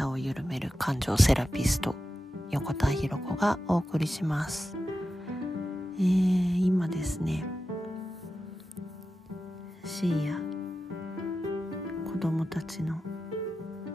肩を緩める感情セラピスト横田博子がお送りします、えー、今ですね深夜子供たちの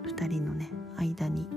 2人のね間に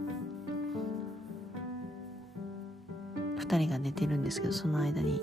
2人が寝てるんですけどその間に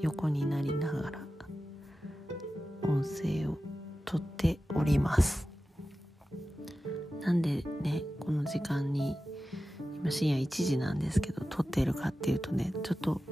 横になりながら音声をとっております。なんでねこの時間に今深夜1時なんですけど撮っているかっていうとねちょっと、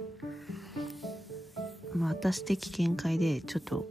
まあ、私的見解でちょっと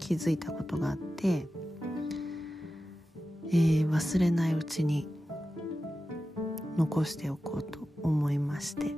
気づいたことがあって、えー、忘れないうちに残しておこうと思いまして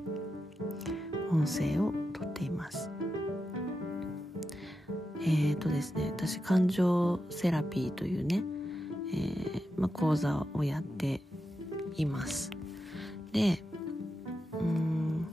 音声をとっています。えーとですね私感情セラピーというねえ、まあ、講座をやっています。でうん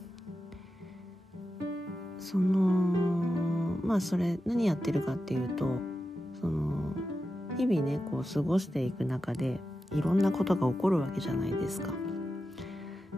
そのまあそれ何やってるかっていうとその日々ねこう過ごしていく中でいろんなことが起こるわけじゃないですか。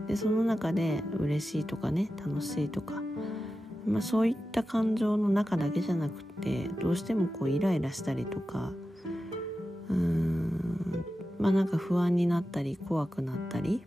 でその中で嬉しいとかね楽しいとか、まあ、そういった感情の中だけじゃなくてどうしてもこうイライラしたりとかうんまあなんか不安になったり怖くなったり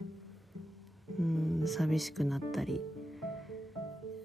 うん寂しくなったり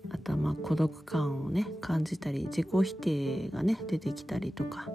あとはまあ孤独感をね感じたり自己否定がね出てきたりとか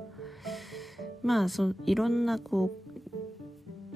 まあそいろんなこ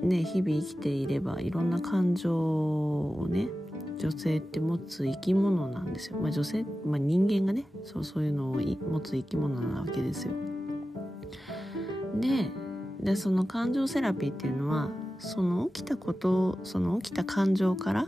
うね日々生きていればいろんな感情をね女性って持つ生き物なんですよ。まあ、女性、まあ、人間がねそうそういうのを持つ生き物なわけですよ。ででその感情セラピーっていうのはその起きたことその起きた感情から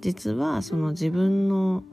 実はその自分の、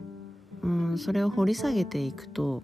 うん、それを掘り下げていくと、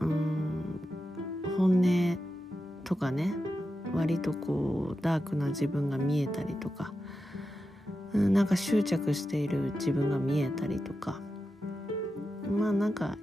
うん、本音とかね割とこうダークな自分が見えたりとか、うん、なんか執着している自分が見えたりとかまあなんか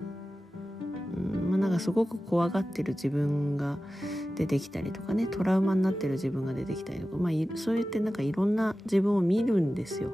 すごく怖がってる自分が出てきたりとかねトラウマになってる自分が出てきたりとか、まあ、そうやってなんかいろんな自分を見るんですよ。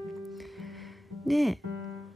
で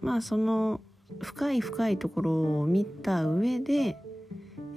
まあその深い深いところを見た上で、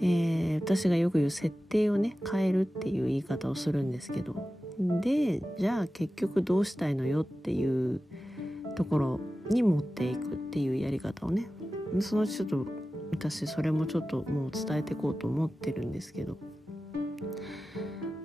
えー、私がよく言う設定をね変えるっていう言い方をするんですけどでじゃあ結局どうしたいのよっていうところに持っていくっていうやり方をねそのちょっと私それもちょっともう伝えていこうと思ってるんですけど。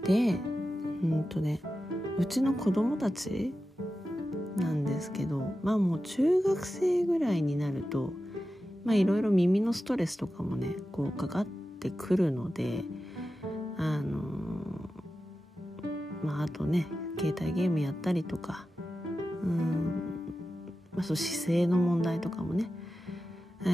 でうんとねうちの子供たちなんですけどまあもう中学生ぐらいになるとまあいろいろ耳のストレスとかもねこうかかってくるのであのまああとね携帯ゲームやったりとかうん、まあ、そう姿勢の問題とかもね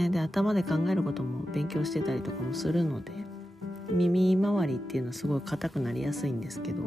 で頭で考えることも勉強してたりとかもするので耳周りっていうのはすごい硬くなりやすいんですけど、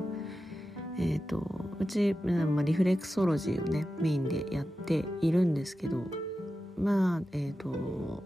えーと、うち、まあ、リフレクソロジーをねメインでやっているんですけどまあえっ、ー、と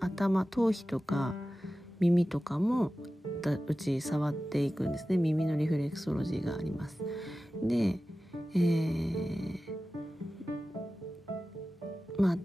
頭頭皮とか耳とかもうち触っていくんですね耳のリフレクソロジーがあります。で、えー、まあ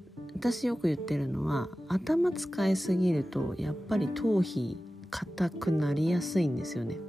私よく言ってるのは頭使いすぎるとやっぱり頭皮硬くなりやすいんですよね。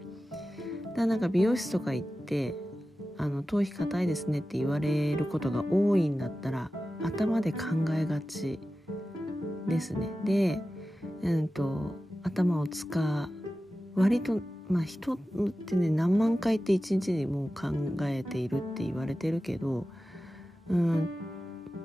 だからなんか美容室とか行ってあの頭皮硬いですねって言われることが多いんだったら頭で考えがちですね。で、うんと、頭を使う割とまあ人ってね何万回って一日にもう考えているって言われてるけどうん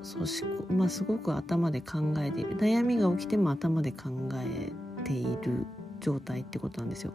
そうしまあ、すごく頭で考えている悩みが起きても頭で考えている状態ってことなんですよ。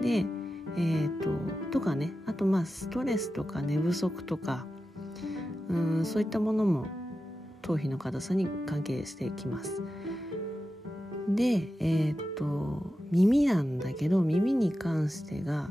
で、えーと、とかねあとまあストレスとか寝不足とかうんそういったものも頭皮の硬さに関係してきます。でえっ、ー、と耳なんだけど耳に関してが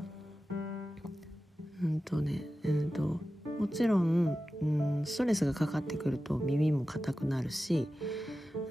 うんとねうんともちろん、うん、ストレスがかかってくると耳も硬くなるし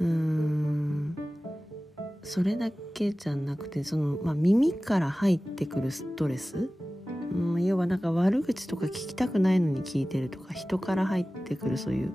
うんそれだけじゃなくてその、まあ、耳から入ってくるストレスうん、要はなんか悪口とか聞きたくないのに聞いてるとか人から入ってくるそういう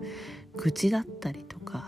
愚痴だったりとか、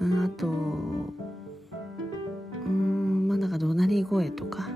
うん、あとうんまあなんか怒鳴り声とか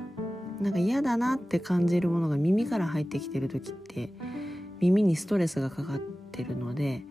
なんか嫌だなって感じるものが耳から入ってきてる時って耳にストレスがかかってるので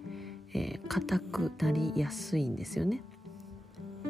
えー、硬くなりやすいんですよね。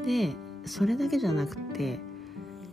でそれだけじゃなくて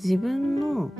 自分の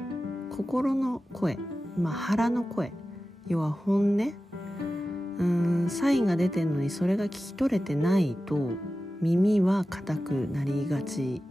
心の声、まあ、腹の声要は本音うんサインが出てるのにそれが聞き取れてないと耳は硬くなりがち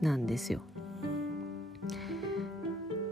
なんですよ。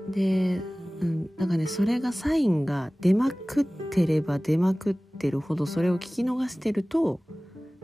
で、うん、なんかねそれがサインが出まくってれば出まくってるほどそれを聞き逃してると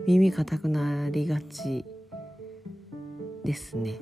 耳硬くなりがちですね。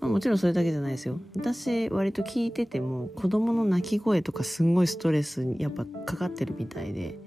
まあ、もちろんそれだけじゃないですよ私割と聞いてても子供の泣き声とかすんごいストレスにやっぱかかってるみたいで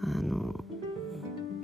あの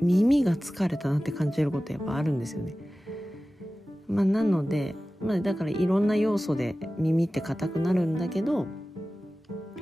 耳が疲れたなって感じることやっぱあるんですよね。まあ、なので、まあ、だからいろんな要素で耳って硬くなるんだけど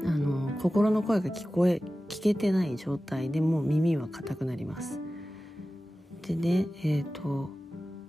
あの心の声が聞こえ聞けてない状態でもう耳は硬くなります。でねえっ、ー、と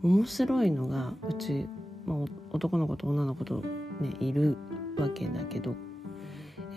面白いのがうち、まあ、男の子と女の子とねいるわけだけど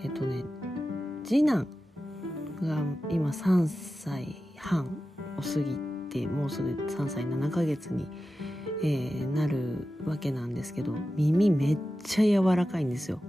えっ、ー、とね次男が今3歳半を過ぎてもうすぐ3歳7ヶ月に、えー、なるわけなんですけど耳めっちゃ柔らかいんですよ。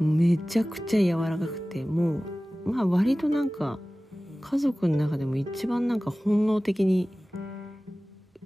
めちゃくちゃ柔らかくてもうまあ割となんか家族の中でも一番なんか本能的に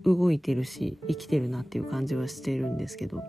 動いてるし生きてるなっていう感じはしてるんですけど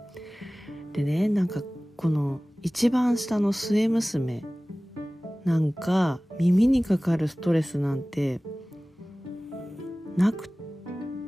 でねなんかこの一番下の末娘なんか耳にかかるストレスなんてなく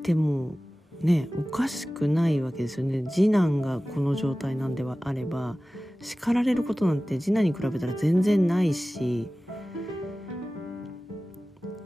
てもねおかしくないわけですよね次男がこの状態なんではあれば叱られることなんて次男に比べたら全然ないし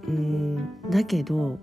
うんだけど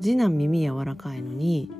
次男耳柔らかいのに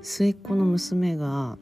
末っ子の娘が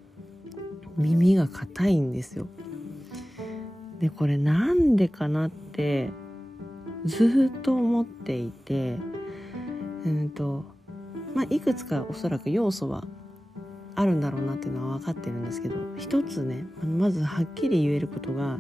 耳が硬いんですよ。でこれなんでかなってずっと思っていてうんとまあいくつかおそらく要素はあるんだろうなっていうのは分かってるんですけど一つねまずはっきり言えることが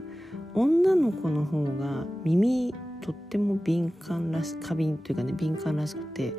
女の子の方が耳とっても敏感らし過敏というかね敏感らしくて、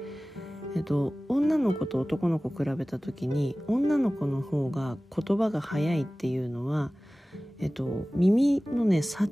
えっと、女の子と男の子比べた時に女の子の方が言葉が早いっていうのは、えっと、耳のねさ、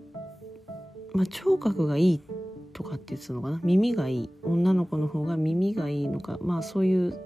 まあ、聴覚がいいっとかって言ってたのかな？耳がいい。女の子の方が耳がいいのか。まあそういう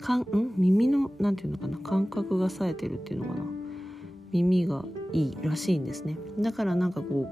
かんん？耳のなんていうのかな？感覚が冴えてるっていうのかな？耳がいいらしいんですね。だからなんかこ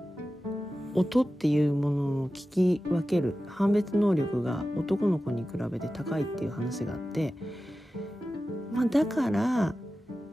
う音っていうものを聞き分ける。判別能力が男の子に比べて高いっていう話があって、まあ、だから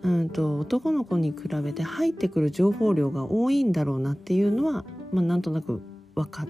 うんと男の子に比べて入ってくる情報量が多いんだろうなっていうのは、まあ、なんとなく分か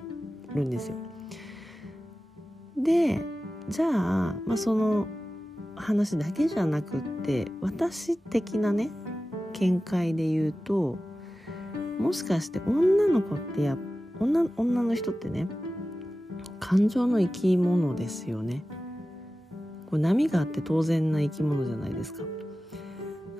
るんですよ。でじゃあ、まあ、その話だけじゃなくって私的なね見解で言うともしかして女の子ってや女女の人ってね感情の生き物ですよねこう波があって当然な生き物じゃないですか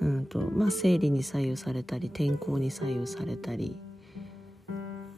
うんとまあ生理に左右されたり天候に左右されたり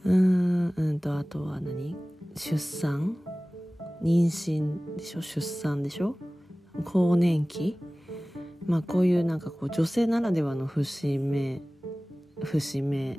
うんうんとあとは何？出産？妊娠でしょ？出産でしょ？更年期？まあこういうなんかこう女性ならではの節目節目っ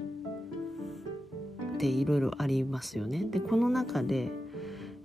ていろいろありますよね。でこの中で、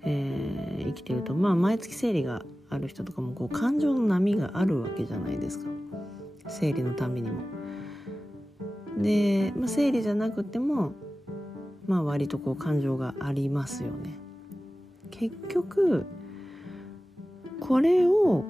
えー、生きてるとまあ毎月生理がある人とかもこう感情の波があるわけじゃないですか。生理のためにも。で、まあ、生理じゃなくてもまあ割とこう感情がありますよね。結局これを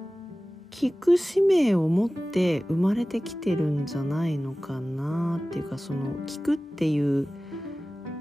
聞く使命を持って生まれてきてるんじゃないのかなっていうかその聞くっていう、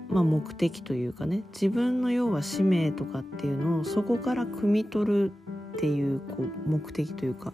まあ、目的というかね自分の要は使命とかっていうのをそこから汲み取るっていうこう目的というか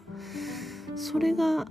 それが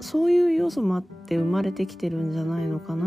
そういう要素もあって生まれてきてるんじゃないのかな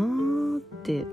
って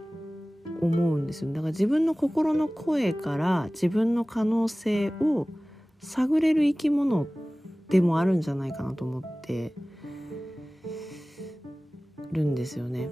思うんですよだから自分の心の声から自分の可能性を探れる生き物でもあるんじゃないかなと思ってるんですよね。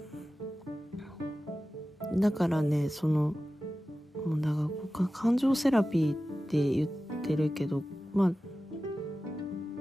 だからねそのだから感情セラピーって言ってるけどまあ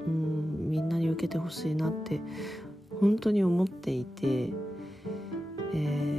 うんみんなに受けてほしいなって本当に思っていて、えー、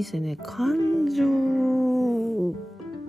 何せね感情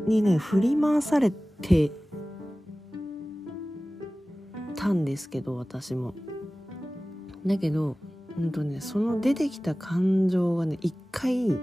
にね振り回されてたんですけど私も。だけど、うんとね、その出てきた感情がね一回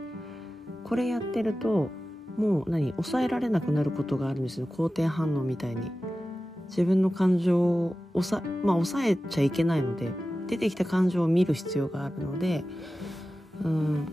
これやってるともう何抑えられなくなることがあるんですよ肯定反応みたいに。自分の感情を抑,、まあ、抑えちゃいけないので出てきた感情を見る必要があるのでうん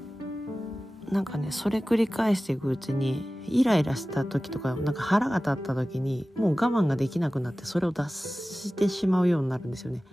なんかねそれ繰り返していくうちにイライラした時とかなんか腹が立った時にもう我慢ができなくなってそれを出してしまうようになるんですよね。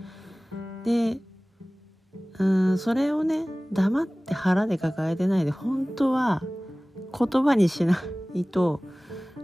でうんそれをね黙って腹で抱えてないで本当は言葉にしないと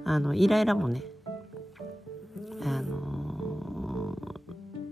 あのイライラもねあの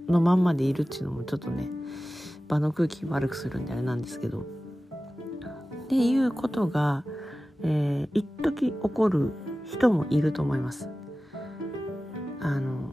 ー、のまんまでいるっていうのもちょっとね場の空気悪くするんであれなんですけどっていうことが、えー、一時起こる人もいると思います。あの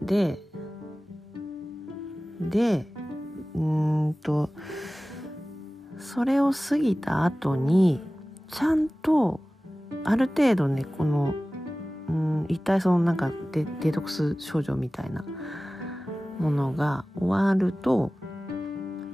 ででうんとそれを過ぎた後にちゃんとある程度ねこのうん一体そのなんかデデトックス症状みたいなものが終わると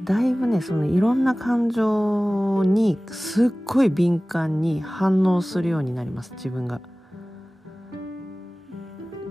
だいぶねそのいろんな感情にすっごい敏感に反応するようになります自分が。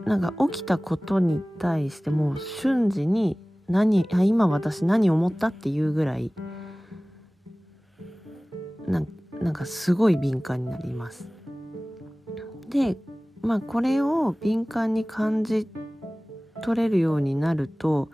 なんか起きたことに対してもう瞬時に何あ今私何思ったっていうぐらいななんかすごい敏感になります。でまあこれを敏感に感じ取れるようになると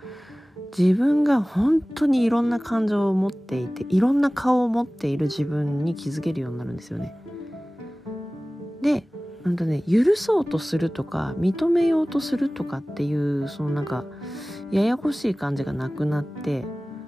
自分が本当にいろんな感情を持っていていろんな顔を持っている自分に気づけるようになるんですよね。でうんとね許そうとするとか認めようとするとかっていうそのなんかややこしい感じがなくなって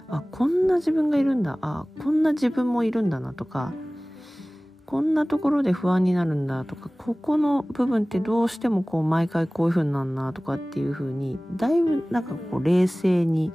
あこんな自分がいるんだあこんな自分もいるんだなとかこんなところで不安になるんだとかここの部分ってどうしてもこう毎回こういう風になるなとかっていう風にだいぶなんかこう冷静に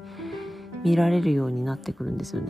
見られるようになってくるんですよね。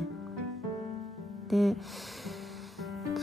で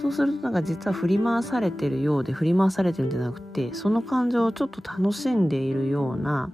そうするとなんか実は振り回されてるようで振り回されてるんじゃなくてその感情をちょっと楽しんでいるような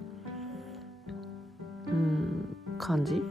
うん感じ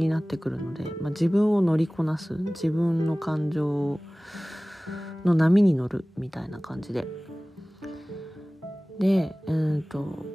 になってくるので、まあ、自分を乗りこなす自分の感情の波に乗るみたいな感じで。でうんと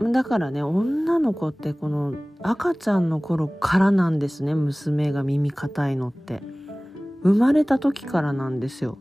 だからね女の子ってこの赤ちゃんの頃からなんですね娘が耳硬いのって。生まれた時からなんですよ。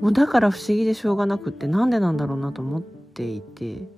もうだから不思議でしょうがなくってなんでなんだろうなと思っていて。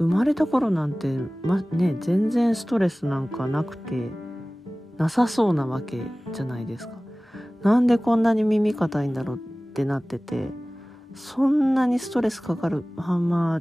生まれた頃なんて、まね、全然ストレスなんかなくてなさそうなわけじゃないですか。なんでこんなに耳硬いんだろうってなっててそんなにストレスかかるあま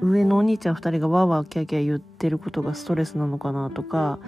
上のお兄ちゃん2人がわーわーキャーキャー言ってることがストレスなのかなとか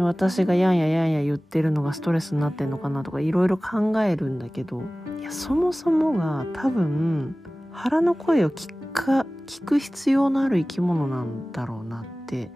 私がやんややんや言ってるのがストレスになってんのかなとかいろいろ考えるんだけどいやそもそもが多分腹の声を聞か聞く必要のある生き物なんだろうなって。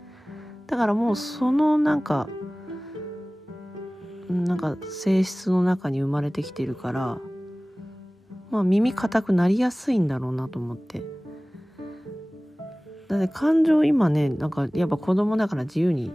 だからもうそのなんかなんか性質の中に生まれてきてるからまあ耳固くなりやすいんだろうなと思って。だって感情今ねなんかやっぱ子供だから自由に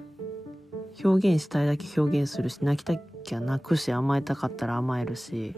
表現したいだけ表現するし泣きたきゃ泣くし甘えたかったら甘えるし。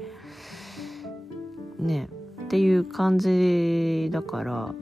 ね。っていう感じだから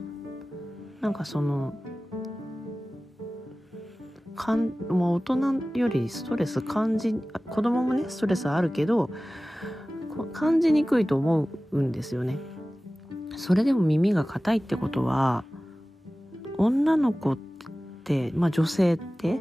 なんかそのかんもう大人よりストレス感じ子供もねストレスあるけど感じにくいと思うんですよね。それでも耳が硬いってことは女の子ってまあ女性って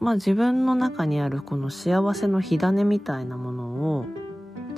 まあ自分の中にあるこの幸せの火種みたいなものを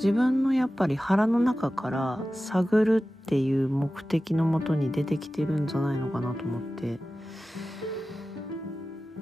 自分のやっぱり腹の中から探るっていう目的のもとに出てきてるんじゃないのかなと思って。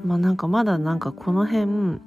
まあなんかまだなんかこの辺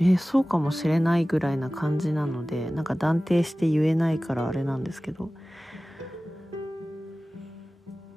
え、そうかもしれないぐらいな感じなのでなんか断定して言えないからあれなんですけど。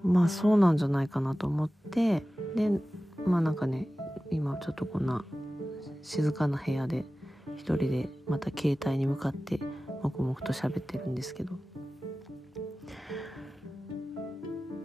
まあそうなんじゃないかなと思って。でまあなんかね今ちょっとこんな静かな部屋で一人でまた携帯に向かって黙々と喋ってるんですけど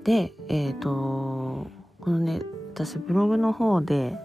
でえっ、ー、とこのね私ブログの方で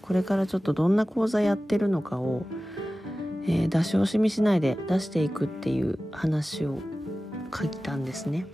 これからちょっとどんな講座やってるのかを、えー、出し惜しみしないで出していくっていう話を書いたんですね。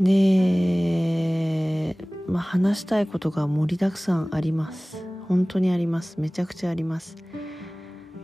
で、まあ、話したいことが盛りだくさんあります本当にあります。めちゃくちゃあります。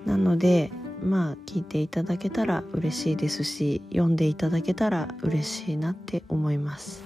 なのでまあ聞いていただけたら嬉しいですし読んでいただけたら嬉しいなって思います。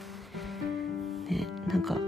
ねなんか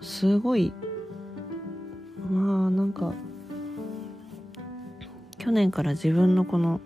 すごいまあなんか去年から自分のこの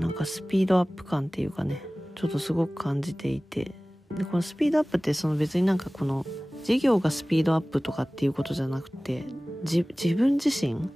なんかスピードアップ感っていうかねちょっとすごく感じていてでこのスピードアップってその別になんかこの事業がスピードアップとかっていうことじゃなくて自分自身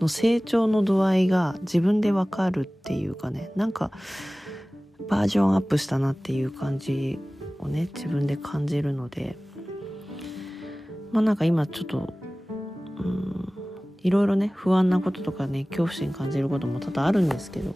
の成長の度合いが自分でわかるっていうかねなんかバージョンアップしたなっていう感じをね自分で感じるのでまあなんか今ちょっとうんいろいろね不安なこととかね恐怖心感じることも多々あるんですけど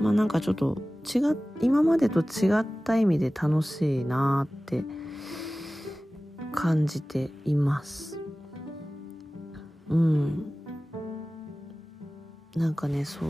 まあなんかちょっと違今までと違った意味で楽しいなって感じています。うん。なんかねそ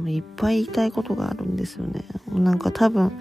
う。いっぱい言いたいことがあるんですよね。なんか多分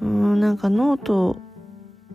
うんなんかノート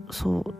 そう。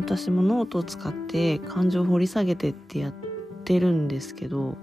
私もノートを使って感情を掘り下げてってやってるんですけど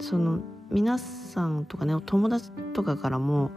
その皆さんとかねお友達とかからも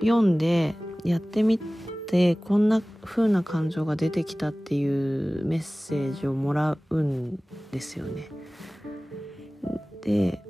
読んでやってみてこんな風な感情が出てきたっていうメッセージをもらうんですよね。で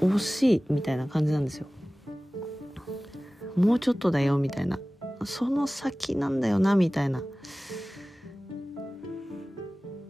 惜しいみたいな感じなんですよ。もうちょっとだよみたいなその先なんだよなみたいな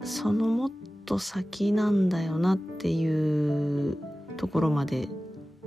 そのもっと先なんだよなっていうところまで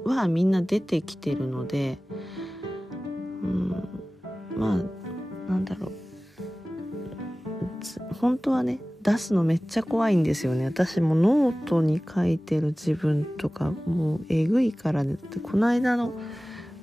はみんな出てきてるので、うん、まあ本当はね出すのめっちゃ怖いんですよね。私もノートに書いてる自分とかもうえぐいからね。この間の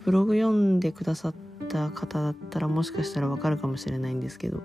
ブログ読んでくださった方だったらもしかしたらわかるかもしれないんですけど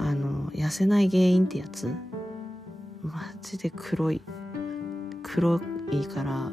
あの痩せない原因ってやつ？マジで黒い。黒いいから。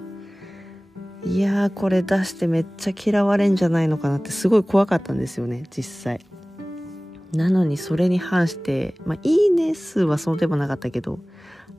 いやーこれ出してめっちゃ嫌われんじゃないのかなってすごい怖かったんですよね実際。なのにそれに反してまあいいね数はその手もなかったけど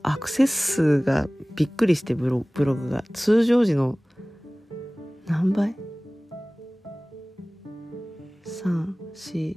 アクセス数がびっくりしてブロブログが通常時の何倍 ?345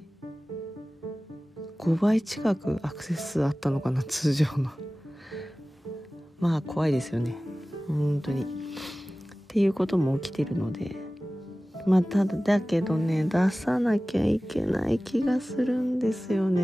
倍近くアクセス数あったのかな通常の。まあ怖いですよね。本当に。っていうことも起きてるので。まあただだけどね出さなきゃいけない気がするんですよね。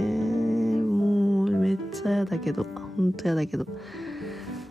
もうめっちゃ嫌だけどほんと嫌だけど。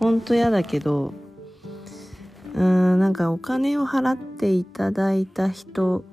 ほんと嫌だけどうーんなんかお金を払っていただいた人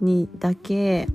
にだけ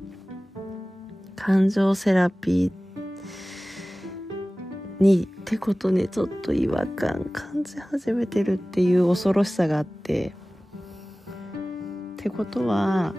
感情セラピーにってことねちょっと違和感感じ始めてるっていう恐ろしさがあって。ってことは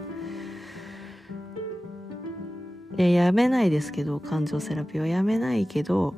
いややめないですけど感情セラピーはやめないけど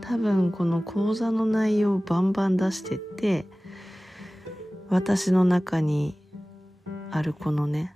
多分この講座の内容をバンバン出してって私の中にあるこのね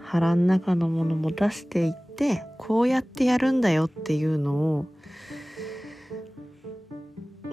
腹の中のものも出していってこうやってやるんだよっていうのを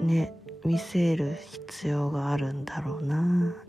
ね見せる必要があるんだろうな。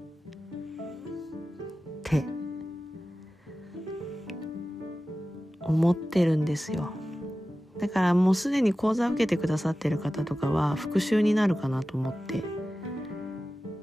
思ってるんですよだからもうすでに講座受けてくださってる方とかは復習になるかなと思って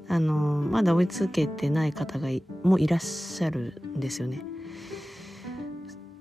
あのまだ追いつけてない方がもいらっしゃるんですよね。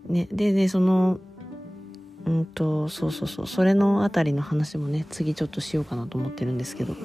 ねででそのうんとそうそうそうそれの辺りの話もね次ちょっとしようかなと思ってるんですけど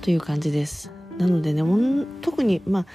という感じです。なのでね特にまあ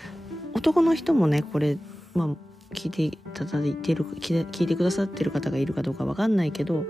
男の人もねこれまあ聞いていただいてる聞いてくださってる方がいるかどうか分かんないけど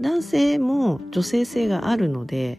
男性も女性性があるので、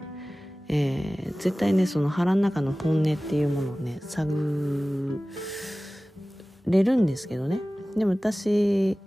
えー、絶対ねその腹の中の本音っていうものをね探れるんですけどねでも私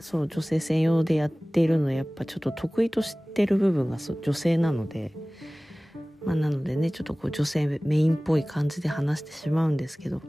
そう女性専用でやっているのはやっぱちょっと得意としてる部分が女性なので。まあ、なのでねちょっとこう女性メインっぽい感じで話してしまうんですけど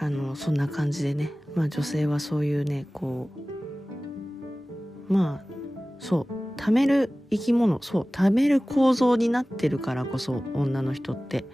あのそんな感じでね、まあ、女性はそういうねこうまあそう貯める生き物そう貯める構造になってるからこそ女の人って。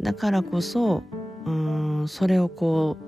だからこそうんそれをこう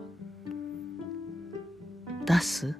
出す。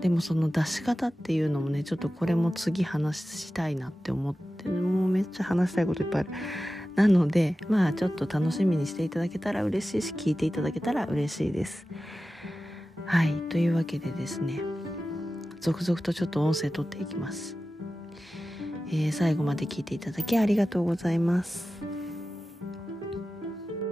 でもその出し方っていうのもねちょっとこれも次話したいなって思ってもうめっちゃ話したいこといっぱいある。なのでまあちょっと楽しみにしていただけたら嬉しいし聞いていただけたら嬉しいです。はいというわけでですね続々とちょっと音声取っていきます、えー、最後まで聞いていただきありがとうございます。